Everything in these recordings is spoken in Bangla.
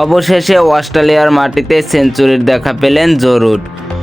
অবশেষে অস্ট্রেলিয়ার মাটিতে সেঞ্চুরির দেখা পেলেন জরুট।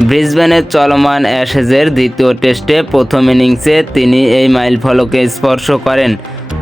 ব্রিসবেনের চলমান অ্যাশেজের দ্বিতীয় টেস্টে প্রথম ইনিংসে তিনি এই মাইল ফলকে স্পর্শ করেন।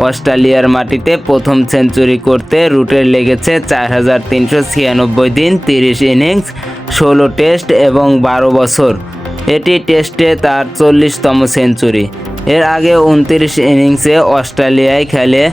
অস্ট্রেলিয়ার মাটিতে প্রথম সেঞ্চুরি করতে রুটের লেগেছে চার হাজার তিনশো ছিয়ানব্বই দিন তিরিশ ইনিংস, ষোলো টেস্ট এবং বারো বছর। এটি টেস্টে তার চল্লিশতম সেঞ্চুরি। এর আগে উনত্রিশ ইনিংসে অস্ট্রেলিয়ায় খেলে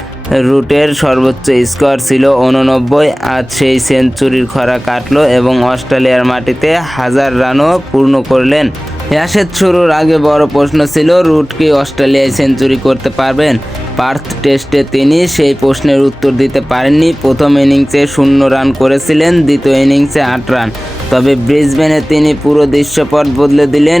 রুটের সর্বোচ্চ স্কোর ছিল উননব্বই আজ সেই সেঞ্চুরির খরা কাটলো এবং অস্ট্রেলিয়ার মাটিতে হাজার রানও পূর্ণ করলেন। অ্যাশেজ শুরুর আগে বড় প্রশ্ন ছিল, রুট কি অস্ট্রেলিয়ায় সেঞ্চুরি করতে পারবেন? পার্থ টেস্টে তিনি সেই প্রশ্নের উত্তর দিতে পারেননি। প্রথম ইনিংসে শূন্য রান করেছিলেন, দ্বিতীয় ইনিংসে আট রান। তবে ব্রিসবেনে তিনি পুরো দৃশ্যপট বদলে দিলেন।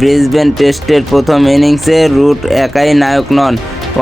ব্রিসবেন টেস্টের প্রথম ইনিংসে রুট একাই নায়ক নন।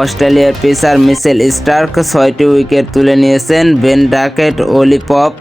অস্ট্রেলিয়ার পেসার মিশেল স্টার্ক ছয়টি উইকেট তুলে নিয়েছেন। Ben Duckett, Ollie Pope,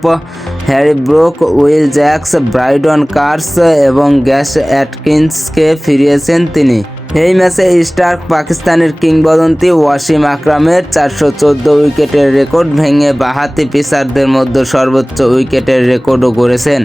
Harry Brook, Will Jacks, Brydon Carse এবং গ্যাস অ্যাটকিন্সকে ফিরিয়েছেন তিনি। এই ম্যাচে স্টার্ক পাকিস্তানের কিংবদন্তি ওয়াসিম আকরামের চারশো চোদ্দ উইকেটের রেকর্ড ভেঙে বাহাতি পিসারদের মধ্যে সর্বোচ্চ উইকেটের রেকর্ডও গড়েছেন।